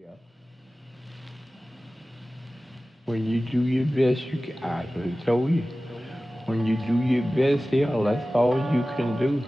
Yeah. When you do your best, you can, I have told you. When you do your best, hell, that's all you can do.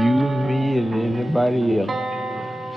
You, me, and anybody else.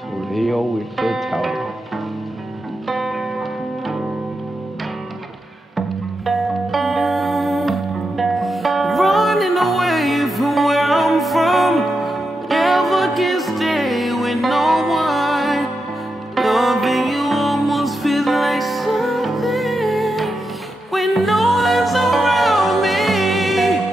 So they always say talk.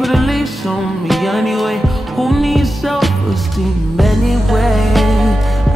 Put a leash on me anyway. Who needs self esteem anyway?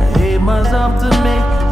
I hate myself to make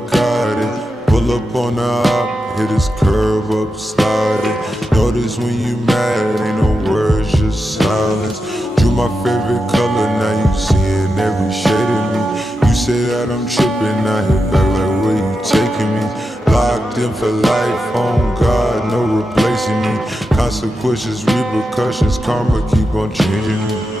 up on the hit this curve up sliding. Notice when you mad, ain't no words, just silence. Drew my favorite color, now you seeing every shade of me. You say that I'm tripping, I hit back like where you taking me? Locked in for life, on God, no replacing me. Consequences, repercussions, karma keep on changing me.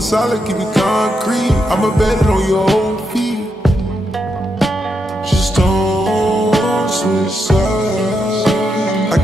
Solid, keep it concrete. I'ma bet it on your own feet. Just don't switch sides. I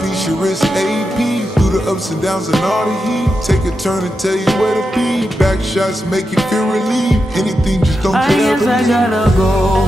piece, your wrist AP. Through the ups and downs and all the heat. Take a turn and tell you where to be. Back shots make you feel. Anything, just don't I guess I gotta go.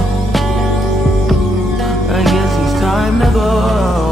I guess it's time to go.